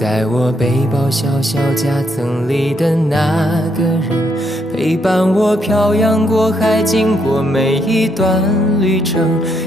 在我背包小小夹层里的那个人，陪伴我漂洋过海，经过每一段旅程。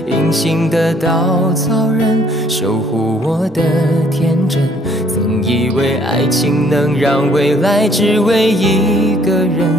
隐形的稻草人，守护我的天真。曾以为爱情能让未来只为一个人，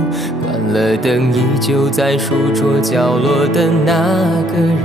关了灯依旧在书桌角落的那个人。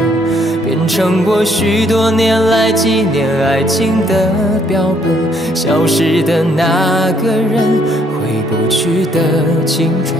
变成我许多年来纪念爱情的标本，消失的那个人，回不去的青春，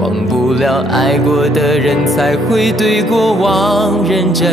忘不了爱过的人，才会对过往认真。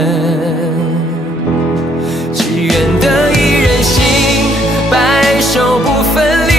只愿得一人心，白首不分离。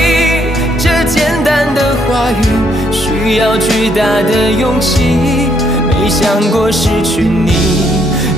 这简单的话语，需要巨大的勇气。没想过失去你。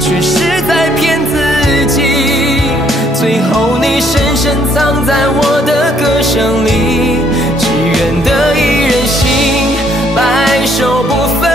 却是在骗深藏在我的歌声里。只愿得一人心，白首不分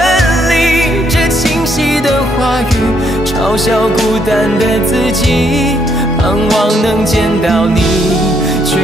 离。这清晰的话语，嘲笑孤单的自己，盼望能见到你，却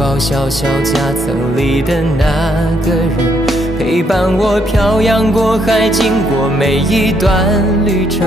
抱小小夹层里的那个人，陪伴我漂洋过海，经过每一段旅程。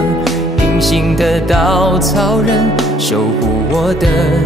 隐形的稻草人，守护我的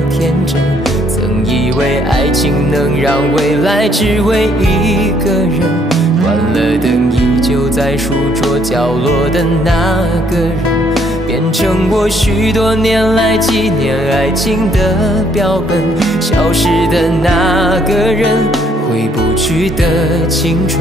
天真。曾以为爱情能让未来只为一个人，关了灯依旧在书桌角落的那个人。变成我许多年来纪念爱情的标本，消失的那个人，回不去的青春，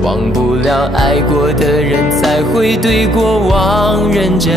忘不了爱过的人，才会对过往认真。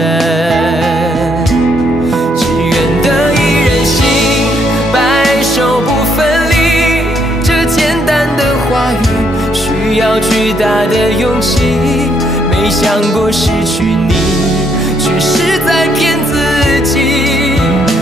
只愿得一人心，白首不分离。这简单的话语，需要巨大的勇气。没想过失去你。却是在骗自己，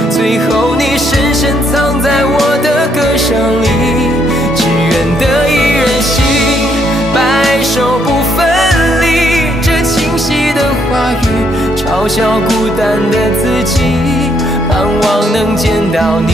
最后你深深藏在我的歌声里。只愿得一人心，白首不分离。这清晰的话语，嘲笑孤单的自己，盼望能见到你，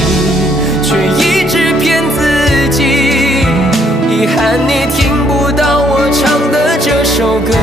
却一直骗自己。遗憾你听不到我唱的这首歌，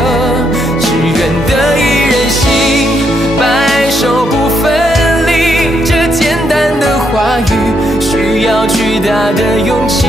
大的勇气，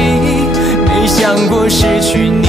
没想过失去你，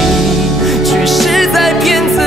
却是在骗自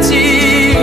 己。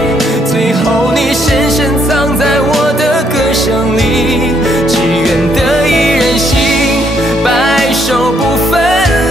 最后你深深藏在我的歌声里，只愿得一人心，白首不分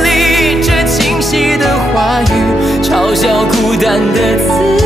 离。这清晰的话语，嘲笑孤单的自己。